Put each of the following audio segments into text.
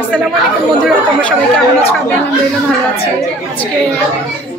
আসসালামু আলাইকুম বন্ধুরা, তোমরা সবাই কেমন আছো? আমি আলহামদুলিল্লাহ ভালো আছি। আজকে,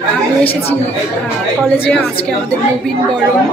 আমি এসেছি কলেজে। আজকে আমাদের নবীন বরণ।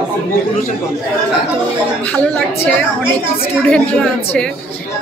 ভালো লাগছে, অনেক স্টুডেন্টরা আছে।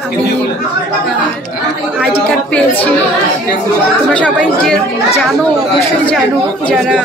আমি আইডি কার্ড পেয়েছি। তোমরা সবাই যে জানো, অবশ্যই জানো, যারা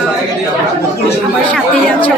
আমার সাথেই আছো,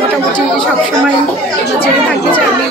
মোটামুটি সবসময় জেনে থাকতে চাই আমি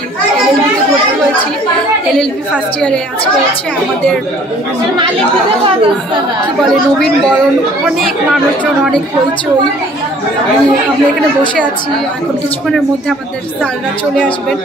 হয়েছি। এলএলবি ফার্স্ট ইয়ারে আজকে হচ্ছে আমাদের কি বলে, নবীন বরণ। অনেক মানুষজন, অনেক হইচই। আমি, আমরা এখানে বসে আছি। এখন কিছুক্ষণের মধ্যে আমাদের স্যাররা চলে আসবেন।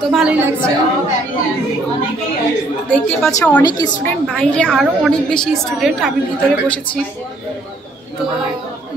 তো ভালোই লাগছে। দেখতেই পাচ্ছ, অনেক স্টুডেন্ট বাইরে আরও অনেক বেশি স্টুডেন্ট আমি ভিতরে বসেছি। তো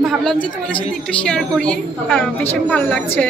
ভাবলাম যে তোমাদের সাথে একটু শেয়ার করি। ভীষণ ভালো লাগছে।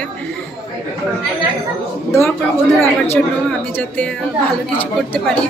দোয়া করো বন্ধুরা আমার জন্য আমি যাতে ভালো কিছু করতে পারি।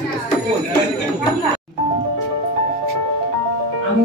আমি